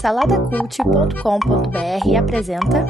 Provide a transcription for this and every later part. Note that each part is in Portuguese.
Saladacult.com.br apresenta.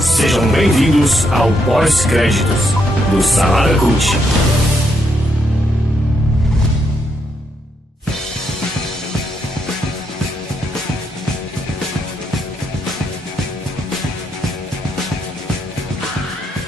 Sejam bem-vindos ao pós-créditos do Salada Cult.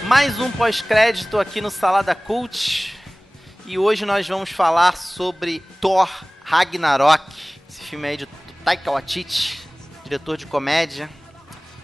Mais um pós-crédito aqui no Salada Cult. E hoje nós vamos falar sobre Thor Ragnarok. Esse filme aí de Taika Waititi, diretor de comédia.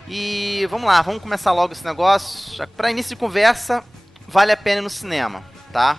E vamos lá, vamos começar logo esse negócio. Para início de conversa, vale a pena ir no cinema, tá?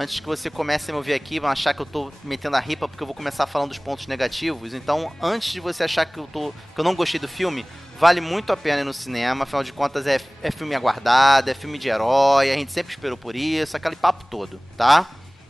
Antes que você comece a me ouvir aqui, vão achar que eu tô metendo a ripa porque eu vou começar falando dos pontos negativos. Então, antes de você achar que eu tô que eu não gostei do filme, vale muito a pena ir no cinema. Afinal de contas, é, é filme aguardado, é filme de herói, a gente sempre esperou por isso, aquele papo todo, tá?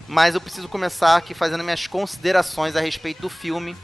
Mas eu preciso começar aqui fazendo minhas considerações a respeito do filme.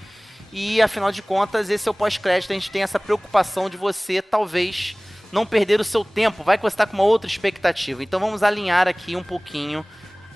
E afinal de contas, esse é o pós-crédito, a gente tem essa preocupação de você talvez não perder o seu tempo, vai que você está com uma outra expectativa. Então vamos alinhar aqui um pouquinho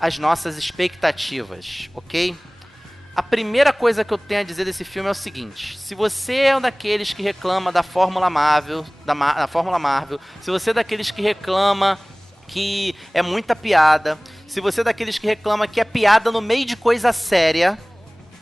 as nossas expectativas, ok? A primeira coisa que eu tenho a dizer desse filme é o seguinte: se você é um daqueles que reclama da Fórmula Marvel, da, da Fórmula Marvel, se você é daqueles que reclama que é muita piada, se você é daqueles que reclama que é piada no meio de coisa séria,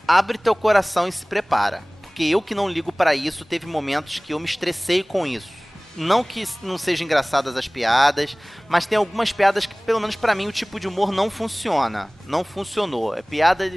abre teu coração e se prepara, porque eu que não ligo para isso, teve momentos que eu me estressei com isso. Não que não sejam engraçadas as piadas, mas tem algumas piadas que, pelo menos para mim, o tipo de humor não funciona. Não funcionou. É piada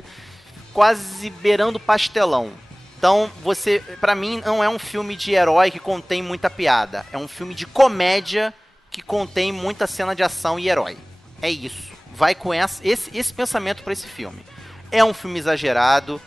quase beirando pastelão. Então, você, para mim, não é um filme de herói que contém muita piada. É um filme de comédia que contém muita cena de ação e herói. É isso. Vai com essa, esse, esse pensamento para esse filme. É um filme exagerado.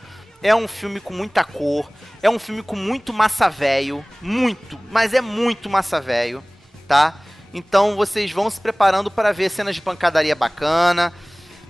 É um filme com muita cor. É um filme com muito massa velho. Muito, mas é muito massa velho, tá? Então vocês vão se preparando para ver cenas de pancadaria bacana.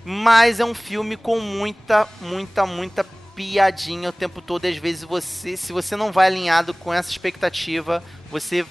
Mas é um filme com muita, muita, muita piadinha o tempo todo. E às vezes você, se você não vai alinhado com essa expectativa, você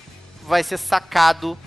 vai ser sacado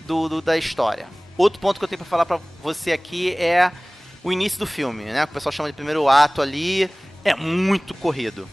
do, do- da história. Outro ponto que eu tenho pra falar pra você aqui é o início do filme, né? O pessoal chama de primeiro ato ali. É muito corrido.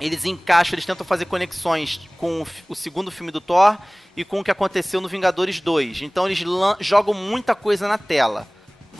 Eles encaixam, eles tentam fazer conexões com o, o segundo filme do Thor e com o que aconteceu no Vingadores 2. Então eles jogam muita coisa na tela.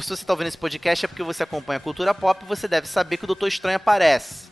Se você está ouvindo esse podcast é porque você acompanha a cultura pop e você deve saber que o Doutor Estranho aparece.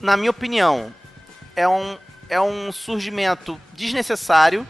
Na minha opinião, é um, é um surgimento desnecessário,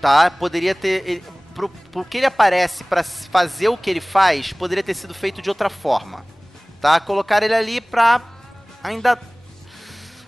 tá? Poderia ter. Ele, pro, porque ele aparece para fazer o que ele faz, poderia ter sido feito de outra forma, tá? Colocar ele ali pra ainda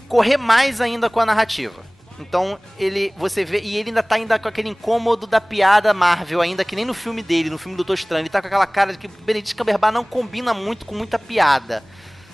correr mais ainda com a narrativa. Então ele, você vê e ele ainda tá ainda com aquele incômodo da piada Marvel ainda que nem no filme dele, no filme do Doutor Estranho, ele tá com aquela cara de que Benedict Cumberbatch não combina muito com muita piada.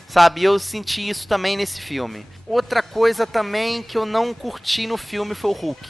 Sabe, eu senti isso também nesse filme. Outra coisa também que eu não curti no filme foi o Hulk.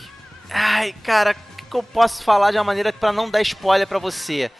Ai, cara, o que, que eu posso falar de uma maneira pra não dar spoiler pra você?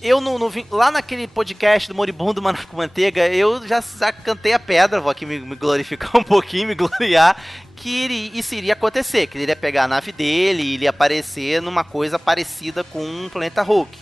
Eu no, no vin- lá naquele podcast do Moribundo Mano com Manteiga, eu já, já cantei a pedra, vou aqui me, me glorificar um pouquinho, me gloriar, que iri- isso iria acontecer, que ele iria pegar a nave dele e ele ia aparecer numa coisa parecida com um Planeta Hulk.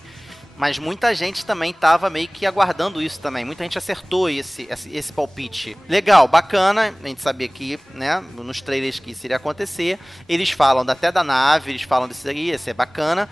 Mas muita gente também tava meio que aguardando isso também. Muita gente acertou esse, esse, esse palpite. Legal, bacana. A gente sabia que, né, nos trailers que isso iria acontecer. Eles falam até da nave, eles falam disso aí, ia ser bacana.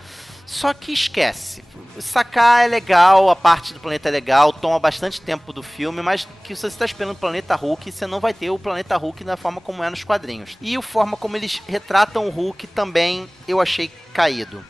Só que esquece. Sacar é legal, a parte do planeta é legal, toma bastante tempo do filme, mas que se você está esperando o planeta Hulk, você não vai ter o planeta Hulk da forma como é nos quadrinhos. E a forma como eles retratam o Hulk também eu achei caído.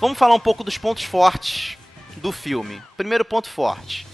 Vamos falar um pouco dos pontos fortes do filme. Primeiro ponto forte,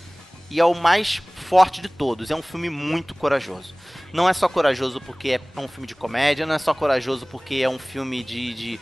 e é o mais forte de todos, é um filme muito corajoso. Não é só corajoso porque é um filme de comédia, não é só corajoso porque é um filme de. de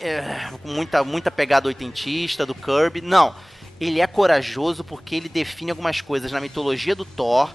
é, com muita, muita pegada oitentista do Kirby. Não. Ele é corajoso porque ele define algumas coisas na mitologia do Thor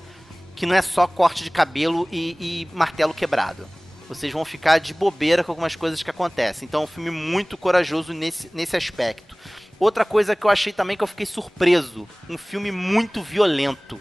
que não é só corte de cabelo e, e martelo quebrado. Vocês vão ficar de bobeira com algumas coisas que acontecem. Então é um filme muito corajoso nesse, nesse aspecto. Outra coisa que eu achei também que eu fiquei surpreso: um filme muito violento.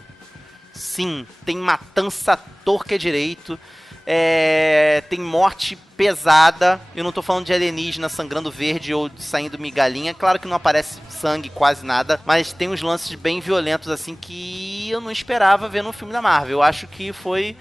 Sim, tem matança à torca e direito. É, tem morte pesada. Eu não tô falando de alienígena sangrando verde ou saindo migalhinha. Claro que não aparece sangue, quase nada. Mas tem uns lances bem violentos, assim, que eu não esperava ver no filme da Marvel. Eu acho que foi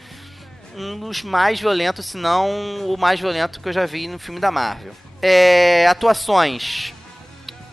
um dos mais violentos, se não o mais violento que eu já vi no filme da Marvel. É, atuações.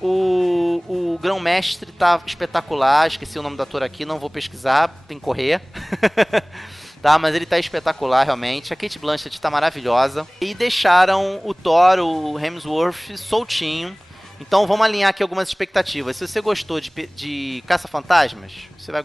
O, o grão-mestre tá espetacular. Esqueci o nome do ator aqui, não vou pesquisar, tem que correr. tá? Mas ele tá espetacular, realmente. A Kate Blanchett tá maravilhosa. E deixaram o Thor, o Hemsworth, soltinho. Então vamos alinhar aqui algumas expectativas. Se você gostou de, de Caça-Fantasmas,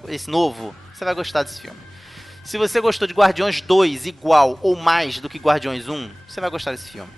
esse novo, você vai gostar desse filme. Se você gostou de Guardiões 2 igual ou mais do que Guardiões 1, você vai gostar desse filme.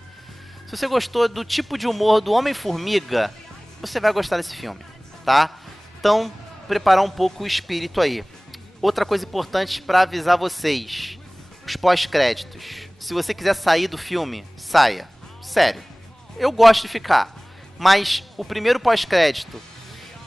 Se você gostou do tipo de humor do Homem-Formiga, você vai gostar desse filme, tá? Então, preparar um pouco o espírito aí. Outra coisa importante para avisar vocês: os pós-créditos. Se você quiser sair do filme, saia. Sério. Eu gosto de ficar, mas o primeiro pós-crédito,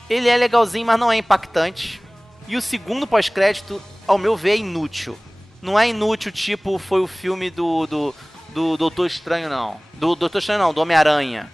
ele é legalzinho, mas não é impactante. E o segundo pós-crédito ao meu ver, é inútil. Não é inútil, tipo, foi o filme do, do, do Doutor Estranho, não. Do Doutor Estranho, não, do Homem-Aranha.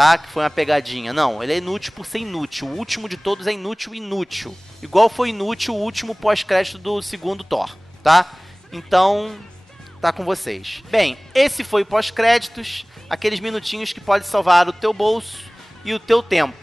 Tá? Que foi uma pegadinha. Não, ele é inútil por ser inútil. O último de todos é inútil, inútil. Igual foi inútil o último pós-crédito do segundo Thor, tá? Então, tá com vocês. Bem, esse foi o pós-créditos. Aqueles minutinhos que pode salvar o teu bolso e o teu tempo.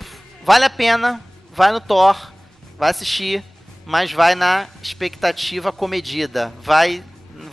Vale a pena, vai no Thor, vai assistir mas vai na expectativa comedida. Vai,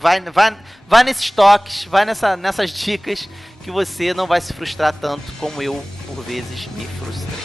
vai, vai, vai nesses toques, vai nessa, nessas dicas que você não vai se frustrar tanto como eu, por vezes, me frustrei.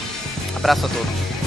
Abraço a todos.